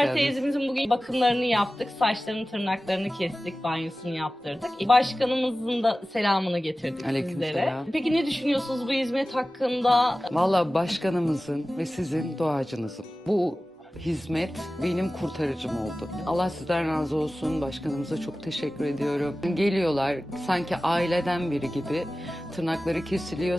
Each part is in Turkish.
Hacer teyzemizin bugün bakımlarını yaptık. Saçlarını, tırnaklarını kestik, banyosunu yaptırdık. Başkanımızın da selamını getirdik sizlere. Peki ne düşünüyorsunuz bu hizmet hakkında? Valla başkanımızın ve sizin doğacınızın bu hizmet benim kurtarıcım oldu. Allah sizden razı olsun. Başkanımıza çok teşekkür ediyorum. Geliyorlar sanki aileden biri gibi. Tırnakları kesiliyor,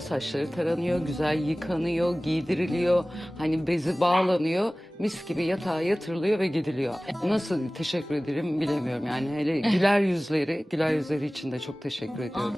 saçları taranıyor, güzel yıkanıyor, giydiriliyor. Hani bezi bağlanıyor. Mis gibi yatağa yatırılıyor ve gidiliyor. Nasıl teşekkür ederim bilemiyorum. Yani hele güler yüzleri, güler yüzleri için de çok teşekkür ediyorum.